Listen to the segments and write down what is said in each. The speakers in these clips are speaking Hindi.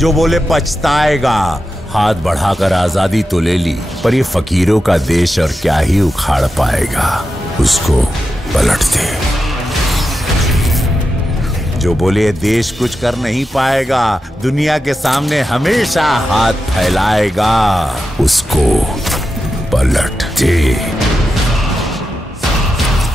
जो बोले पछताएगा। हाथ बढ़ाकर आज़ादी तो ले ली, पर ये फकीरों का देश और क्या ही उखाड़ पाएगा, उसको पलट दे। जो बोले देश कुछ कर नहीं पाएगा, दुनिया के सामने हमेशा हाथ फैलाएगा, उसको पलट दे।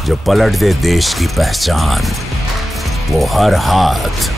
जो पलट दे देश की पहचान, वो हर हाथ